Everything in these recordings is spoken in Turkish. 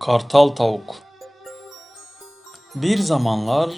Kartal tavuk. Bir zamanlar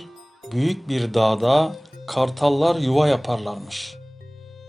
büyük bir dağda kartallar yuva yaparlarmış.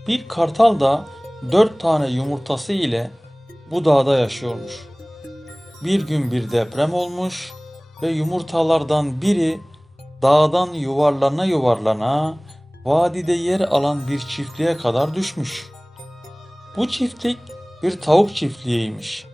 Bir kartal da dört tane yumurtası ile bu dağda yaşıyormuş. Bir gün bir deprem olmuş ve yumurtalardan biri dağdan yuvarlana yuvarlana vadide yer alan bir çiftliğe kadar düşmüş. Bu çiftlik bir tavuk çiftliğiymiş.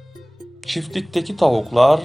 Çiftlikteki tavuklar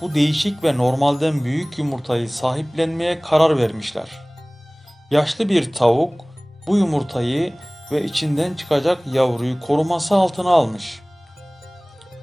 bu değişik ve normalden büyük yumurtayı sahiplenmeye karar vermişler. Yaşlı bir tavuk bu yumurtayı ve içinden çıkacak yavruyu koruması altına almış.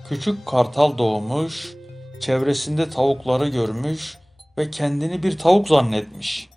Küçük kartal doğmuş, çevresinde tavukları görmüş ve kendini bir tavuk zannetmiş.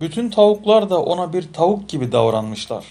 Bütün tavuklar da ona bir tavuk gibi davranmışlar.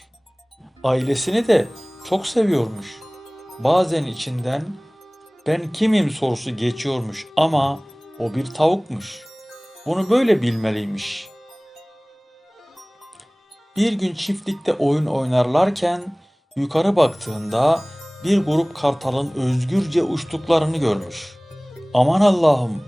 Ailesini de çok seviyormuş. Bazen içinden ben kimim sorusu geçiyormuş ama o bir tavukmuş. Bunu böyle bilmeliymiş. Bir gün çiftlikte oyun oynarlarken yukarı baktığında bir grup kartalın özgürce uçtuklarını görmüş. Aman Allah'ım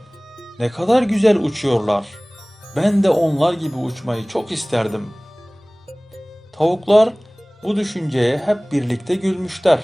ne kadar güzel uçuyorlar. Ben de onlar gibi uçmayı çok isterdim. Tavuklar bu düşünceye hep birlikte gülmüşler.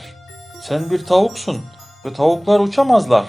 Sen bir tavuksun ve tavuklar uçamazlar.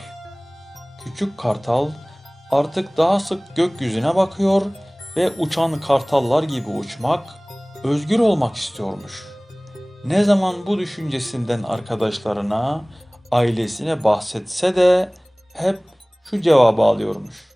Küçük kartal artık daha sık gökyüzüne bakıyor ve uçan kartallar gibi uçmak, özgür olmak istiyormuş. Ne zaman bu düşüncesinden arkadaşlarına, ailesine bahsetse de hep şu cevabı alıyormuş.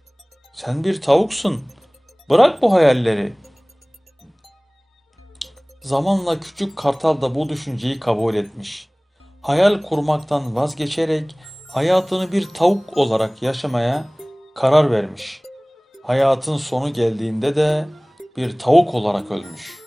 Sen bir tavuksun. Bırak bu hayalleri. Zamanla küçük kartal da bu düşünceyi kabul etmiş. Hayal kurmaktan vazgeçerek hayatını bir tavuk olarak yaşamaya karar vermiş. Hayatın sonu geldiğinde de bir tavuk olarak ölmüş.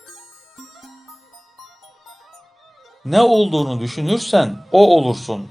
Ne olduğunu düşünürsen o olursun.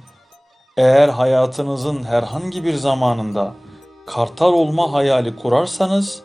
Eğer hayatınızın herhangi bir zamanında kartal olma hayali kurarsanız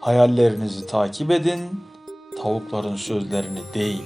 hayallerinizi takip edin, tavukların sözlerini değil.